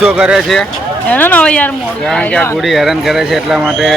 ગુસ્સો કરે છે. એનો ને હવે યાર મોડું કારણ કે આ ગુડી હેરાન કરે છે એટલા માટે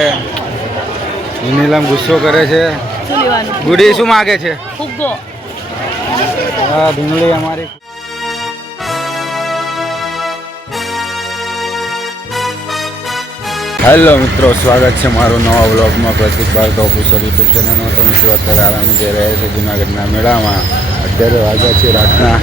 નીલમ ગુસ્સો કરે છે. શું લેવાનું? ગુડી શું માગે છે? ફુગ્ગો. આ ભીંગલી અમારી. હેલો મિત્રો સ્વાગત છે મારું નવા બ્લોગમાં પ્રતિક ભારત યુટ્યુબ ચેનલમાં તો મિત્રો અત્યારે આરામ જઈ રહ્યા છે જુનાગઢના મેળામાં. અત્યારે વાગ્યા છે રાતના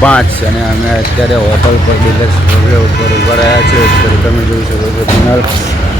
પાંચ અને અમે અત્યારે હોટલ પર ડિલક્સ હોટલ ઉપર ઊભા રહ્યા છે અત્યારે તમે જોઈ શકો છો પિનલ.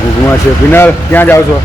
ઊંઘમાં છે. પિનલ ક્યાં જાઓ છો?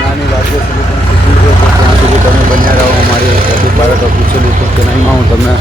નાની વાગ્યા સુધી પણ શૂટિંગ છે. ત્યાં સુધી તમે બન્યા રહો. અમારી પ્રદીપ ભારત ઓફિશિયલ યુટ્યુબ ચેનલમાં હું તમને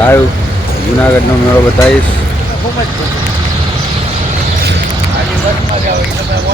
લાઈવ જુનાગઢનો મેળો બતાવીશ.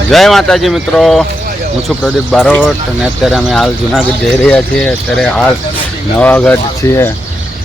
જય માતાજી મિત્રો. હું છું પ્રદીપ બારોટ અને અત્યારે અમે હાલ જુનાગઢ જઈ રહ્યા છીએ. અત્યારે હાલ નવાગઢ છીએ.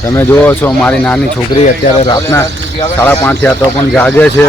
તમે જુઓ છો મારી નાની છોકરી અત્યારે રાતના સાડા પાંચ થયા તો પણ જાગે છે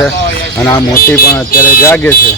અને આ મોટી પણ અત્યારે જાગે છે.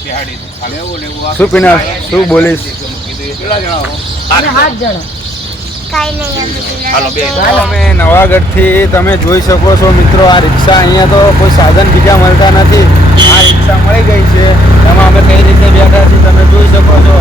શું પીના શું બોલીશ? અમે નવાગઢથી તમે જોઈ શકો છો મિત્રો આ રિક્ષા અહીંયા તો કોઈ સાધન બીજા મળતા નથી. આ રિક્ષા મળી ગઈ છે એમાં અમે કઈ રીતે બેઠા છીએ તમે જોઈ શકો છો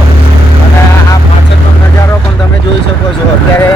અને આ પાછળનો નજારો પણ તમે જોઈ શકો છો અત્યારે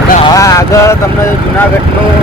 અને આ આગળ તમને જુનાગઢનું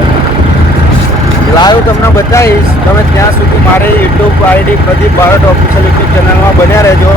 લાઈવ તમને બતાવીશ, તમે ત્યાં સુધી મારી YouTube ID Pradeep Bharat official YouTube ચેનલમાં બન્યા રહેજો.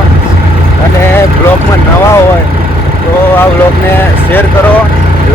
અને બ્લોગમાં નવા હોય તો આ વ્લોગને શેર કરો,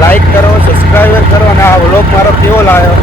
લાઈક કરો સબસ્ક્રાઈબર કરો અને આ વ્લોગ મારો કેવો લાગ્યો?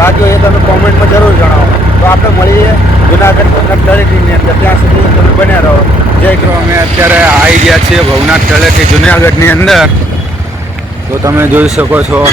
લાગ્યો એ તમે કોમેન્ટમાં જરૂર જણાવો. તો આપણે મળીએ જુનાગઢ ભવનાથ તળેટીની અંદર. ત્યાં સુધી તમે બન્યા રહો. જય કરો અમે અત્યારે આવી ગયા છીએ ભવનાથ તળેટી જુનાગઢની અંદર. તો તમે જોઈ શકો છો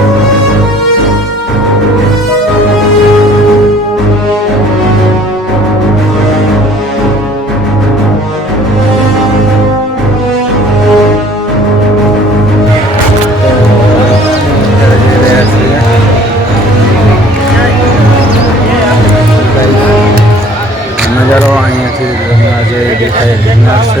નજારો અહીંયાથી ગંગા જે દેખાય ગિરનાર છે.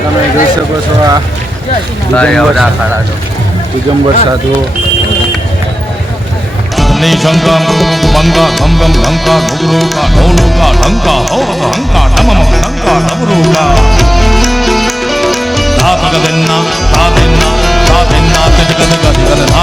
તમે જોઈ શકો છો આ દિગંબર દિગંબર સાધુ નિશંકમ મંગા ખંગમ લંકા ઘુગરુકા ઢોલુકા લંકા હૌરત હંકા ઢમમ શંકા ડમરુકા ધાતક દિન્ના ધાતિન્ના ધાતિન્ના તિટક દિગ દિગન ધાતક દિન્ના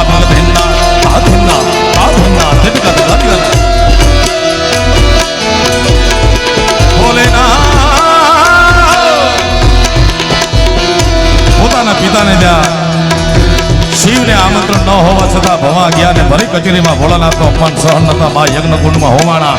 કચેરીમાં ભોળાનાથનો અપમાન સહન નતા મા યજ્ઞકુંડમાં હોવાના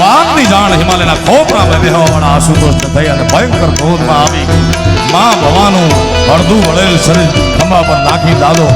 વાતની જાણ, હિમાલયના ખોપરામાં બેહવાના આશુતોષ થઈ અને ભયંકર ક્રોધમાં આવી માં ભવાનું અડધું વળેલ શરીર ખંભા પર નાખી દાદો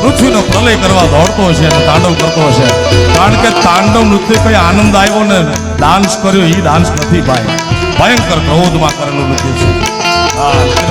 પૃથ્વીનો પ્રલય કરવા દોડતો હશે અને તાંડવ કરતો હશે કારણ કે તાંડવ નૃત્ય કઈ આનંદ આવ્યો ને ડાન્સ કર્યો એ ડાન્સ નથી ભાઈ. ભયંકર ક્રોધમાં કરેલું નૃત્ય છે.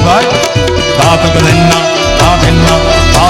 ભાઈ ધાતક ભિન્ના ધાતેન્ના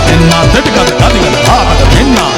ભિન્ના ગતિગત ધાતક દેન્ના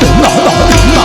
我老了老了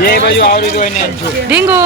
બે બાજુ આવડી હોય ને છું. ડીંગુ.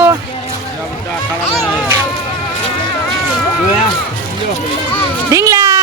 ડીંગલા.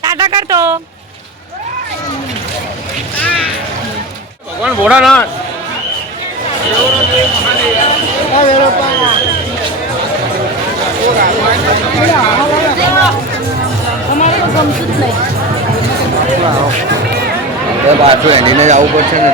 ટાટા કરતો. ભગવાન ભોળાનાથ. તમારે તો ગમતું જ નહીં પાછું એનીને જ આવવું પડશે ને.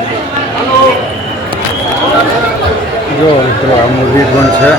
જો મિત્રો, આ મૂર્તિ પણ છે.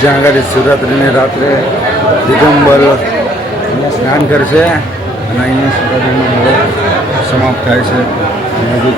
જ્યાં આગળ શિવરાત્રિની રાત્રે દિગંબર સ્નાન કરશે અને અહીંયા શિવરાત્રિનો મેળો સમાપ્ત થાય છે. હજુ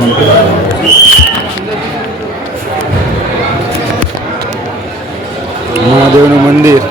મહાદેવનું મંદિર.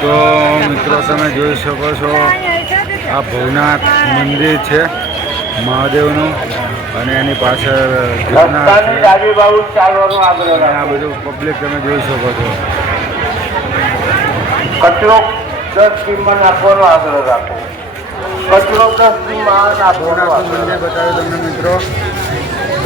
તો મિત્રો, તમે જોઈ શકો છો, આ ભવનાથ મંદિર છે મહાદેવનું. અને એની પાછળ. આ બધું પબ્લિક તમે જોઈ શકો છો. કચરો દસ ટીમમાં નાખવાનો આગ્રહ રાખો. કચરો દસ ટીમમાં નાખવાનો મંદિર બતાવ્યું તમને મિત્રો.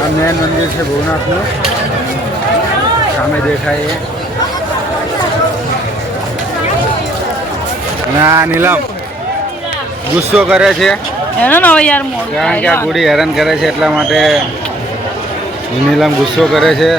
આ મેન મંદિર છે ભવનાથનું સામે દેખાય એ. આ નીલમ ગુસ્સો કરે છે. એનો ને હવે યાર મોડું કારણ કે આ ગુડી હેરાન કરે છે એટલા માટે નીલમ ગુસ્સો કરે છે.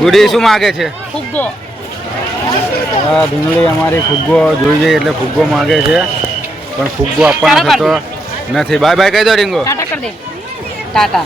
ગુડી શું માગે છે? ફુગ્ગો. આ ડુંગળી અમારી ફુગ્ગો જોઈ જઈએ એટલે ફુગ્ગો માગે છે. પણ ફુગ્ગો આપવાનો થતો નથી. બાય બાય કહી દો રીંગો. ટાટા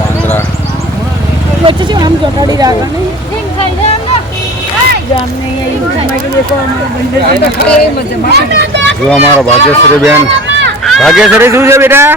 વાંદરા. વચ્ચે છે આમ ચોટાડી રાખવાની? જો અમારા ભાગ્યશ્રી બેન ભાગ્યશ્રી શું છે બેટા?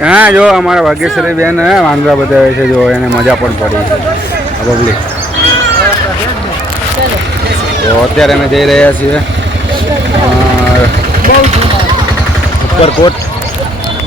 હા જો અમારા ભાગ્યશ્રી બેન હે, વાંદરા બતાવે છે જો એને મજા પણ પડી પબ્લિક. તો અત્યારે અમે જઈ રહ્યા છીએ ઉપરકોટ.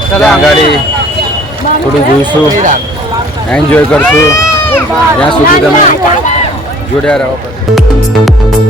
ત્યાં ગાડી થોડું જોઈશું. એન્જોય કરશું. ત્યાં સુધી તમે જોડ્યા રહો તો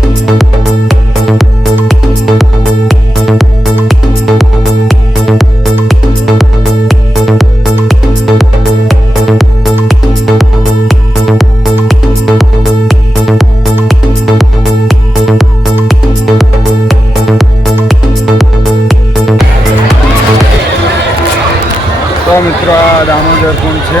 મિત્રો આ દામોદર કુંડ છે.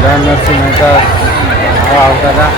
જ્યાં નરસિંહ મહેતા આવતા હતા.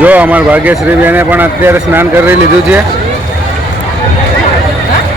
જો, અમાર ભાગ્યશ્રી બેને પણ અત્યારે સ્નાન કરી લીધું છે.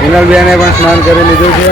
હિનલ બેને પણ સ્નાન કરી લીધું છે.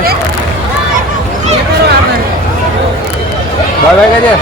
બાય બાય કરીએ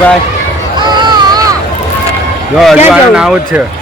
બાય જો હજુ આવું જ છે.